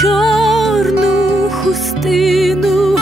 чорну хустину,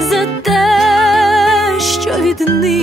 за те, що віднині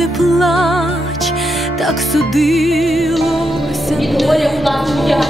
не плач, так судилося. І доля плачу я,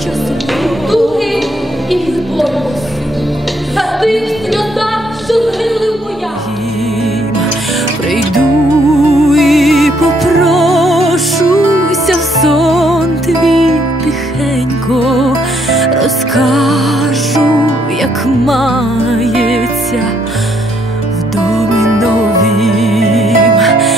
Що туги і відборюсь. За тих сльозах, що згрили їм прийду і попрошуся в сон твій тихенько, розкажу, як мається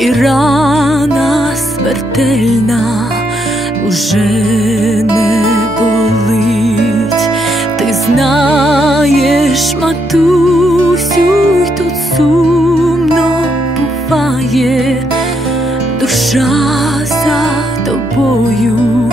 і рана смертельна уже не болить. Ти знаєш, матусю, й тут сумно буває, душа за тобою,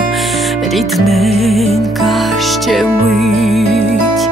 рідненька ще мить.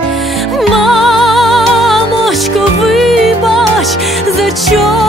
Мамочко, вибач за чорну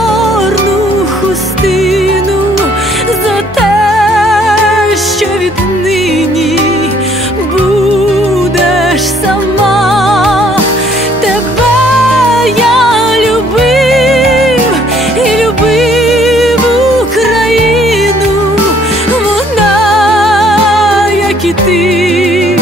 і ти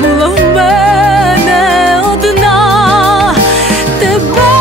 була в мене одна, тебе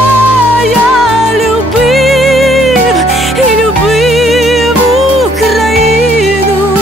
я любив і любив Україну,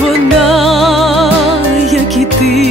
вона, як і ти.